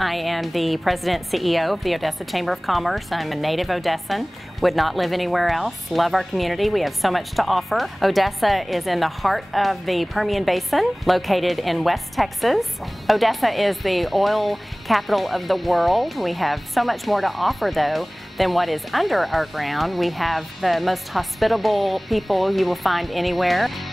I am the president CEO of the Odessa Chamber of Commerce. I'm a native Odessan, would not live anywhere else. Love our community. We have so much to offer. Odessa is in the heart of the Permian Basin, located in West Texas. Odessa is the oil capital of the world. We have so much more to offer though than what is under our ground. We have the most hospitable people you will find anywhere.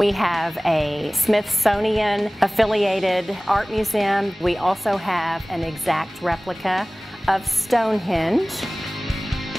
We have a Smithsonian affiliated art museum. We also have an exact replica of Stonehenge.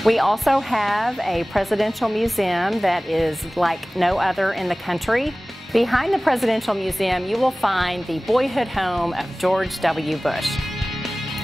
We also have a presidential museum that is like no other in the country. Behind the Presidential Museum, you will find the boyhood home of George W. Bush.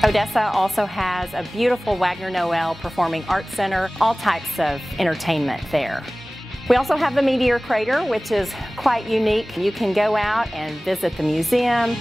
Odessa also has a beautiful Wagner Noel Performing Arts Center, all types of entertainment there. We also have the Meteor Crater, which is quite unique. You can go out and visit the museum.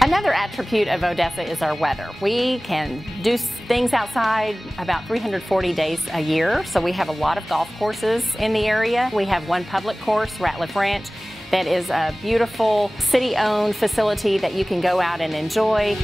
Another attribute of Odessa is our weather. We can do things outside about 340 days a year, so we have a lot of golf courses in the area. We have one public course, Ratliff Ranch, that is a beautiful city-owned facility that you can go out and enjoy.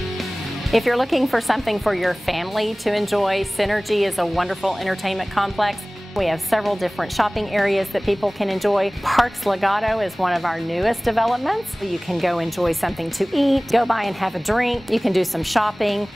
If you're looking for something for your family to enjoy, Sinergy is a wonderful entertainment complex. We have several different shopping areas that people can enjoy. Parks Legado is one of our newest developments. You can go enjoy something to eat, go by and have a drink. You can do some shopping.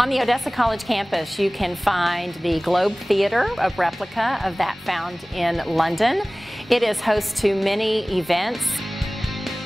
On the Odessa College campus, you can find the Globe Theater, a replica of that found in London. It is host to many events,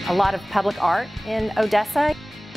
a lot of public art in Odessa.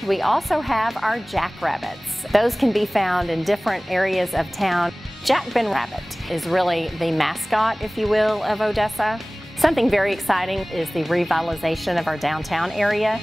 We also have our jackrabbits. Those can be found in different areas of town. Jack Ben Rabbit is really the mascot, if you will, of Odessa. Something very exciting is the revitalization of our downtown area.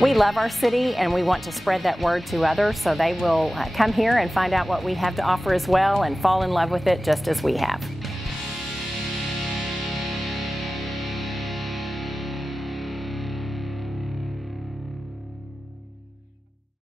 We love our city and we want to spread that word to others so they will uh, come here and find out what we have to offer as well and fall in love with it just as we have.